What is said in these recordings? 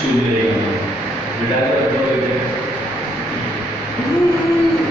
शुभ रहेगा गिटार पर बैठो बेटे।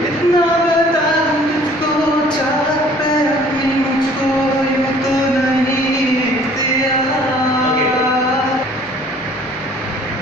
इतना बता मुझको चाहत पे अपनी मुझको यूँ तो नहीं इख्तियार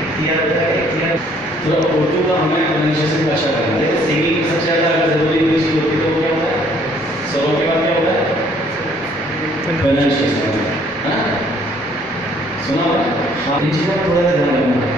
इख्तियार है इख्तियार तो उर्दू का हमें प्रोनाउंसिएशन का अच्छा करना है। सिंगिंग सबसे ज़्यादा अगर ज़रूरी कोई चीज़ होती तो क्या होता है? के बाद क्या होता है? प्रोनाउंसिएशन हाँ सुना हाँ इन चीज़ों का थोड़ा ध्यान रखना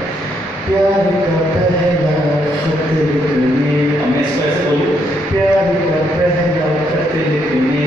प्यार का पहला खत लिखने। अब मैं इसको ऐसे बोलूँ प्यार का पहला खत लिखने।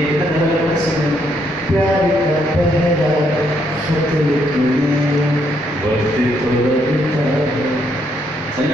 प्यार का पहला खत लिखने। वक्त तो लगता है? समझ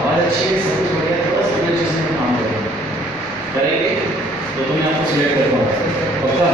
आवाज़ अच्छी है सब कुछ बढ़िया है, थोड़ा सा प्रोनाउंसिएशन में काम करो करेंगे? तो तुम्हें आपको सिलेक्ट कर पाऊँ पक्का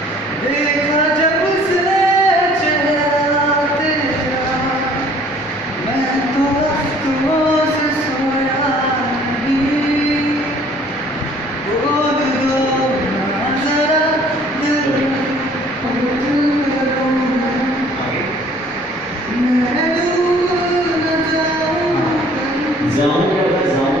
जाऊं कहीं जाऊँ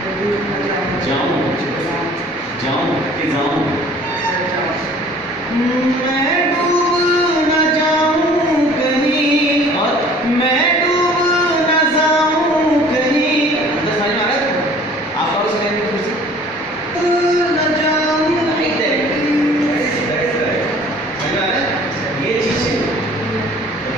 क्या होता है जाऊँ जाऊँ जाऊँ कि जाऊँ मैं